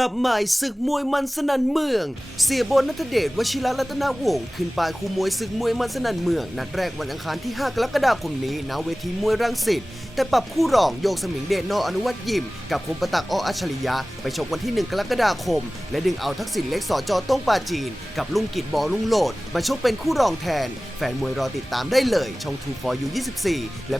ปรับใหม่ศึกมวยมันสนั่นเมือง เสียโบนนัทเดชวชิระรัตนาวงศ์ขึ้นปลายคู่มวยศึกมวยมันสนั่นเมือง นัดแรกวันอังคารที่ 5 กรกฎาคมนี้ณเวทีมวยรังสิตแต่ปรับคู่รองโยกสมิงเดชนออนุวัตยิม กับคมประตักออัจฉริยะ ไปชกวันที่ 1 กรกฎาคม และดึงเอาทักษิณเล็กสอจอต้งปาจีน กับลุงกิจบอลุงโหลด มาชกเป็นคู่รองแทน แฟนมวยรอติดตามได้เลยช่อง2 for you 24 และ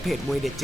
เพจมวยเด็ด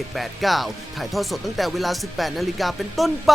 789 ถ่ายทอดสดตั้งแต่เวลา 18 นาฬิกาเป็นต้นไป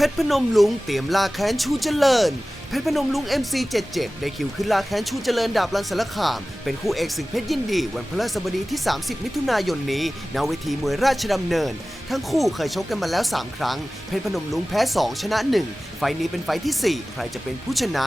เพชรพนมลุงเตรียมลาแค้นชูเจริญ เพชรพนมลุง MC77 ได้คิวขึ้นลาแค้นชูเจริญดาบลันสารคาม เป็นคู่เอกศึกเพชรยินดี วันพฤหัสบดีที่ 30 มิถุนายนนี้ณเวทีมวยราชดำเนิน ทั้งคู่เคยชกกันมาแล้ว 3 ครั้ง เพชรพนมลุงแพ้ 2 ชนะ 1 ไฟล์นี้เป็นไฟที่ 4 ใครจะเป็นผู้ชนะ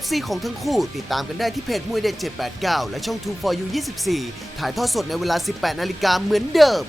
FC ของทั้งคู่ติดตามกันได้ที่เพจมวยเด็ด789 และช่อง 2 for you 24 ถ่ายทอดสดในเวลา 18 นาฬิกาเหมือนเดิม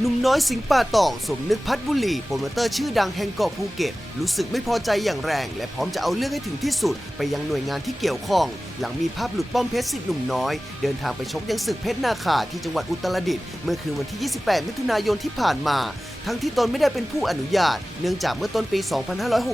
หนุ่มน้อยสิงป่าตองสมนึกพัฒน์บุรีโปรโมเตอร์ชื่อดังแห่งเกาะภูเก็ต รู้สึกไม่พอใจอย่างแรง และพร้อมจะเอาเรื่องให้ถึงที่สุด ไปยังหน่วยงานที่เกี่ยวข้อง หลังมีภาพหลุดป้อมเพชรสิทธิ์หนุ่มน้อย เดินทางไปชกยังศึกเพชรนาคาที่จังหวัดอุตรดิตถ์เมื่อคืนวันที่ 28 มิถุนายนที่ผ่านมา ทั้งที่ตนไม่ได้เป็นผู้อนุญาต เนื่องจากเมื่อต้นปี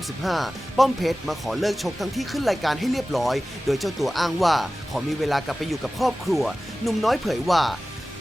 2565 ป้อมเพชรมาขอเลิกชกทั้งที่ขึ้นรายการให้เรียบร้อย โดยเจ้าตัวอ้างว่าขอมีเวลากลับไปอยู่กับครอบครัว หนุ่มน้อยเผยว่า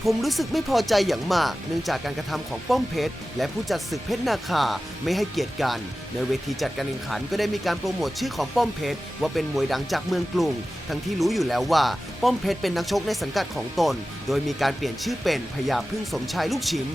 ผมรู้สึกไม่พอใจอย่างมาก เนื่องจากการกระทำของป้อมเพชร และผู้จัดศึกเพชรนาคาไม่ให้เกียรติกัน ในเวทีจัดการแข่งขันก็ได้มีการโปรโมทชื่อของป้อมเพชร ว่าเป็นมวยดังจากเมืองกรุง ทั้งที่รู้อยู่แล้วว่า ป้อมเพชรเป็นนักชกในสังกัดของตน โดยมีการเปลี่ยนชื่อเป็นพญาพึ่งสมชายลูกชิ้น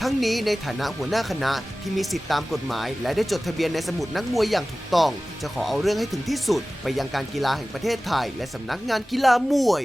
ทั้งนี้ในฐานะหัวหน้าคณะที่มีสิทธิตามกฎหมาย และได้จดทะเบียนในสมุดนักมวยอย่างถูกต้อง จะขอเอาเรื่องให้ถึงที่สุด ไปยังการกีฬาแห่งประเทศไทย และสำนักงานกีฬามวย